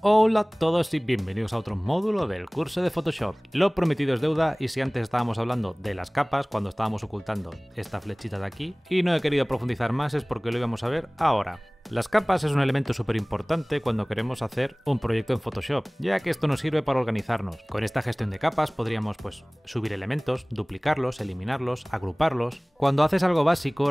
Hola a todos y bienvenidos a otro módulo del curso de Photoshop. Lo prometido es deuda y si antes estábamos hablando de las capas cuando estábamos ocultando esta flechita de aquí y no he querido profundizar más es porque lo íbamos a ver ahora. Las capas es un elemento súper importante cuando queremos hacer un proyecto en Photoshop, ya que esto nos sirve para organizarnos. Con esta gestión de capas podríamos pues subir elementos, duplicarlos, eliminarlos, agruparlos. Cuando haces algo básico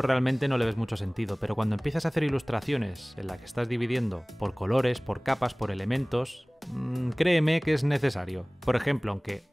realmente no le ves mucho sentido, pero cuando empiezas a hacer ilustraciones en las que estás dividiendo por colores, por capas, por elementos, mmm, créeme que es necesario. Por ejemplo, aunque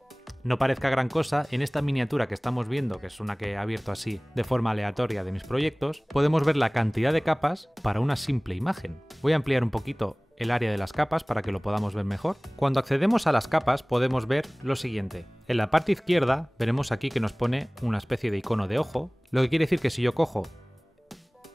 no parezca gran cosa, en esta miniatura que estamos viendo, que es una que he abierto así de forma aleatoria de mis proyectos, podemos ver la cantidad de capas para una simple imagen. Voy a ampliar un poquito el área de las capas para que lo podamos ver mejor. Cuando accedemos a las capas podemos ver lo siguiente. En la parte izquierda veremos aquí que nos pone una especie de icono de ojo, lo que quiere decir que si yo cojo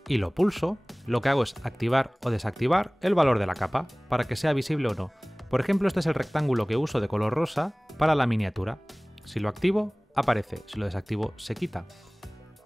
y lo pulso, lo que hago es activar o desactivar el valor de la capa para que sea visible o no. Por ejemplo, este es el rectángulo que uso de color rosa para la miniatura. Si lo activo, aparece, si lo desactivo, se quita.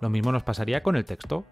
Lo mismo nos pasaría con el texto.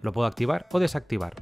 Lo puedo activar o desactivar.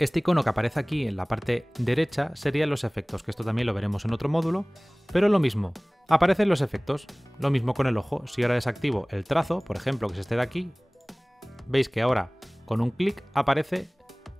Este icono que aparece aquí en la parte derecha serían los efectos, que esto también lo veremos en otro módulo, pero lo mismo, aparecen los efectos, lo mismo con el ojo, si ahora desactivo el trazo, por ejemplo, que se esté de aquí, veis que ahora con un clic aparece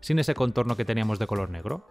sin ese contorno que teníamos de color negro.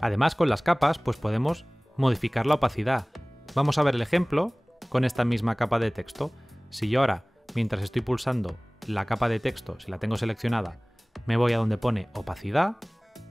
Además, con las capas, pues podemos modificar la opacidad. Vamos a ver el ejemplo con esta misma capa de texto. Si yo ahora, mientras estoy pulsando la capa de texto, si la tengo seleccionada, me voy a donde pone opacidad,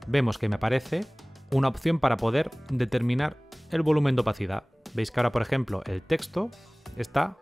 vemos que me aparece una opción para poder determinar el volumen de opacidad. Veis que ahora, por ejemplo, el texto está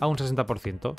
a un 60%.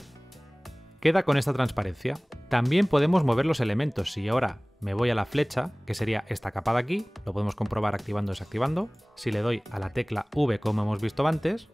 Queda con esta transparencia. También podemos mover los elementos. Si ahora me voy a la flecha, que sería esta capa de aquí, lo podemos comprobar activando o desactivando. Si le doy a la tecla V como hemos visto antes,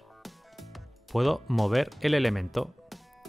puedo mover el elemento.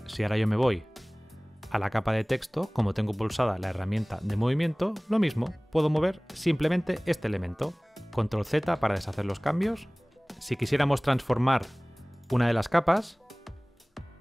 Si ahora yo me voy a la capa de texto, como tengo pulsada la herramienta de movimiento, lo mismo, puedo mover simplemente este elemento. Control Z para deshacer los cambios. Si quisiéramos transformar una de las capas,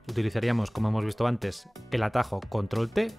utilizaríamos, como hemos visto antes, el atajo Control T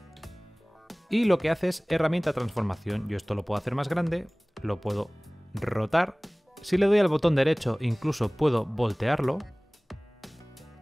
y lo que hace es herramienta transformación. Yo esto lo puedo hacer más grande, lo puedo rotar. Si le doy al botón derecho, incluso puedo voltearlo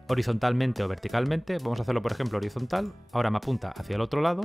horizontalmente o verticalmente. Vamos a hacerlo, por ejemplo, horizontal. Ahora me apunta hacia el otro lado.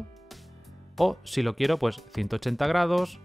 O si lo quiero, pues 180 grados,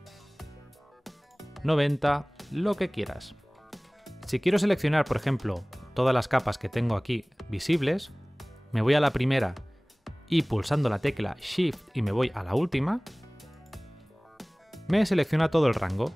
90, lo que quieras. Si quiero seleccionar, por ejemplo, todas las capas que tengo aquí visibles, me voy a la primera y pulsando la tecla Shift y me voy a la última, me selecciona todo el rango.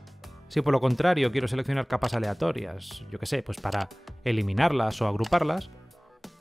Si por lo contrario quiero seleccionar capas aleatorias, yo que sé, pues para eliminarlas o agruparlas,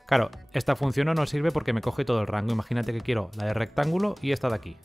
claro, esta función no nos sirve porque me coge todo el rango. Imagínate que quiero la de rectángulo y esta de aquí.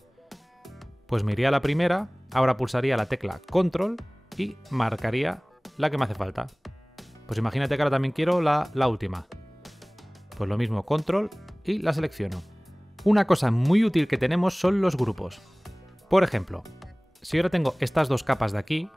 Pues me iría a la primera, ahora pulsaría la tecla Control y marcaría la que me hace falta. Pues imagínate que ahora también quiero la, la última. Pues lo mismo, Control y la selecciono. Una cosa muy útil que tenemos son los grupos. Por ejemplo, si ahora tengo estas dos capas de aquí,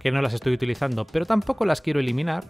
que no las estoy utilizando, pero tampoco las quiero eliminar,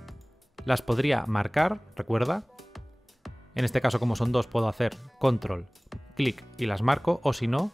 las podría marcar, recuerda. En este caso, como son dos, puedo hacer control, clic y las marco, o si no,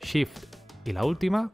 shift y la última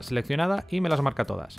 seleccionada y me las marca todas.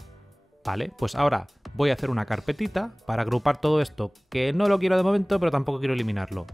Vale, pues ahora voy a hacer una carpetita para agrupar todo esto, que no lo quiero de momento, pero tampoco quiero eliminarlo.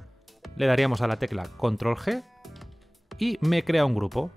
Le daríamos a la tecla Control G y me crea un grupo.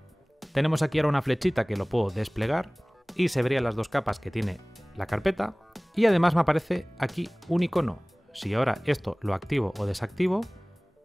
Tenemos aquí ahora una flechita que lo puedo desplegar y se verían las dos capas que tiene la carpeta y además me aparece aquí un icono. Si ahora esto lo activo o desactivo,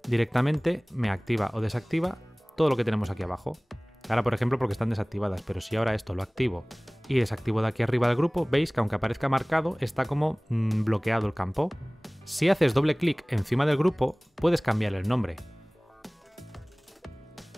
directamente me activa o desactiva todo lo que tenemos aquí abajo. Ahora, por ejemplo, porque están desactivadas, pero si ahora esto lo activo y desactivo de aquí arriba del grupo, veis que aunque aparezca marcado, está como mmm, bloqueado el campo. Si haces doble clic encima del grupo, puedes cambiar el nombre.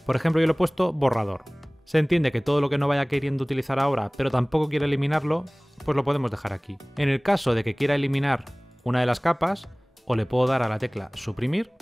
Por ejemplo, yo lo he puesto borrador. Se entiende que todo lo que no vaya queriendo utilizar ahora, pero tampoco quiere eliminarlo, pues lo podemos dejar aquí. En el caso de que quiera eliminar una de las capas, o le puedo dar a la tecla suprimir,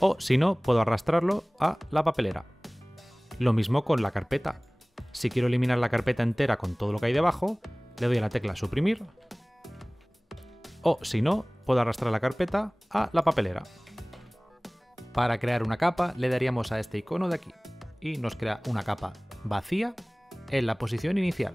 o si no, puedo arrastrarlo a la papelera. Lo mismo con la carpeta. Si quiero eliminar la carpeta entera con todo lo que hay debajo, le doy a la tecla suprimir. O si no, puedo arrastrar la carpeta a la papelera. Para crear una capa le daríamos a este icono de aquí y nos crea una capa vacía en la posición inicial.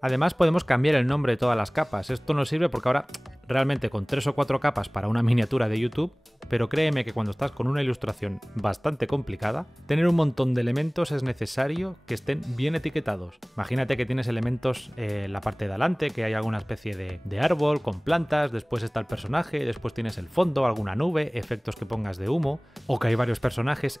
Además podemos cambiar el nombre de todas las capas. Esto nos sirve porque ahora realmente con tres o cuatro capas para una miniatura de YouTube, pero créeme que cuando estás con una ilustración bastante complicada, tener un montón de elementos es necesario que estén bien etiquetados. Imagínate que tienes elementos en la parte de adelante, que hay alguna especie de, de árbol con plantas, después está el personaje, después tienes el fondo, alguna nube, efectos que pongas de humo, o que hay varios personajes,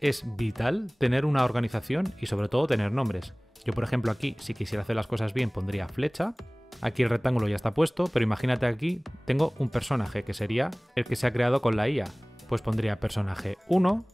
es vital tener una organización y sobre todo tener nombres. Yo, por ejemplo, aquí, si quisiera hacer las cosas bien, pondría flecha. Aquí el rectángulo ya está puesto, pero imagínate aquí tengo un personaje que sería el que se ha creado con la IA. Pues pondría personaje 1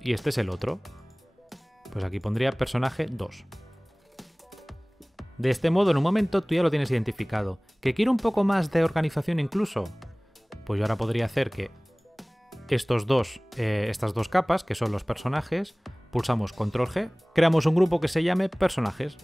y este es el otro. Pues aquí pondría personaje 2. De este modo, en un momento tú ya lo tienes identificado. ¿Que quiero un poco más de organización incluso? Pues yo ahora podría hacer que estos dos, eh, estas dos capas, que son los personajes, pulsamos control G, creamos un grupo que se llame personajes.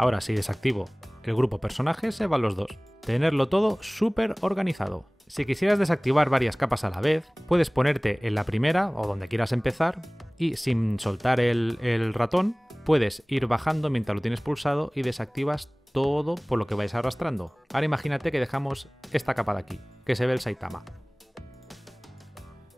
Ahora si desactivo el grupo personajes se van los dos. Tenerlo todo súper organizado. Si quisieras desactivar varias capas a la vez, puedes ponerte en la primera o donde quieras empezar y sin soltar el, el ratón puedes ir bajando mientras lo tienes pulsado y desactivas todo por lo que vais arrastrando. Ahora imagínate que dejamos esta capa de aquí, que se ve el Saitama.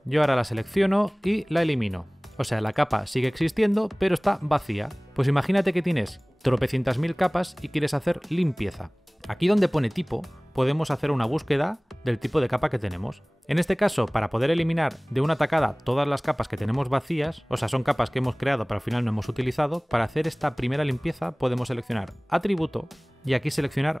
Yo ahora la selecciono y la elimino. O sea, la capa sigue existiendo, pero está vacía. Pues imagínate que tienes tropecientas mil capas y quieres hacer limpieza. Aquí donde pone tipo, podemos hacer una búsqueda del tipo de capa que tenemos. En este caso, para poder eliminar de una tacada todas las capas que tenemos vacías, o sea, son capas que hemos creado pero al final no hemos utilizado, para hacer esta primera limpieza podemos seleccionar atributo y aquí seleccionar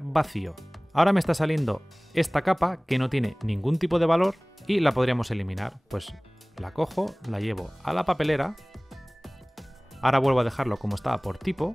vacío. Ahora me está saliendo esta capa que no tiene ningún tipo de valor y la podríamos eliminar. Pues la cojo, la llevo a la papelera. Ahora vuelvo a dejarlo como estaba por tipo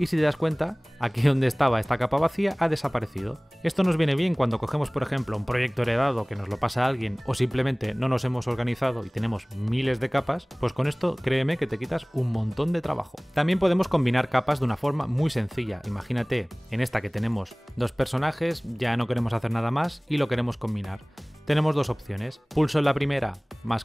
y si te das cuenta, aquí donde estaba esta capa vacía ha desaparecido. Esto nos viene bien cuando cogemos, por ejemplo, un proyecto heredado que nos lo pasa a alguien o simplemente no nos hemos organizado y tenemos miles de capas, pues con esto créeme que te quitas un montón de trabajo. También podemos combinar capas de una forma muy sencilla. Imagínate, en esta que tenemos dos personajes, ya no queremos hacer nada más y lo queremos combinar. Tenemos dos opciones. Pulso en la primera más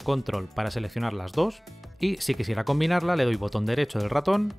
control para seleccionar las dos y si quisiera combinarla le doy botón derecho del ratón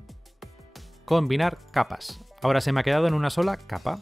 combinar capas. Ahora se me ha quedado en una sola capa.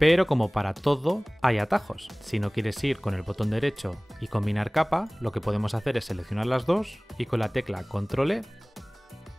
Pero como para todo, hay atajos. Si no quieres ir con el botón derecho y combinar capa, lo que podemos hacer es seleccionar las dos y con la tecla Control E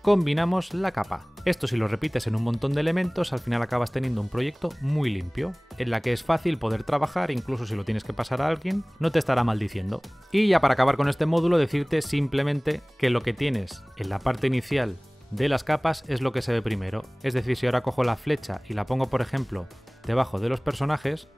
combinamos la capa. Esto si lo repites en un montón de elementos, al final acabas teniendo un proyecto muy limpio, en la que es fácil poder trabajar, incluso si lo tienes que pasar a alguien, no te estará maldiciendo. Y ya para acabar con este módulo, decirte simplemente que lo que tienes en la parte inicial de las capas es lo que se ve primero. Es decir, si ahora cojo la flecha y la pongo, por ejemplo, debajo de los personajes,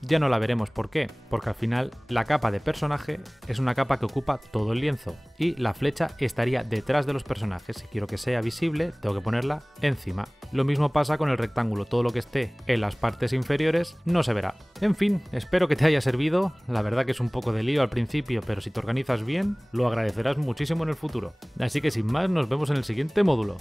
ya no la veremos. ¿Por qué? Porque al final la capa de personaje es una capa que ocupa todo el lienzo y la flecha estaría detrás de los personajes. Si quiero que sea visible, tengo que ponerla encima. Lo mismo pasa con el rectángulo, todo lo que esté en las partes inferiores no se verá. En fin, espero que te haya servido. La verdad que es un poco de lío al principio, pero si te organizas bien, lo agradecerás muchísimo en el futuro. Así que sin más, nos vemos en el siguiente módulo.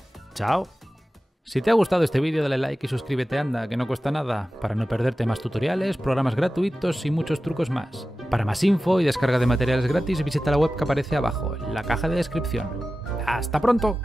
¡Chao! Si te ha gustado este vídeo dale like y suscríbete anda, que no cuesta nada, para no perderte más tutoriales, programas gratuitos y muchos trucos más. Para más info y descarga de materiales gratis visita la web que aparece abajo, en la caja de descripción. ¡Hasta pronto!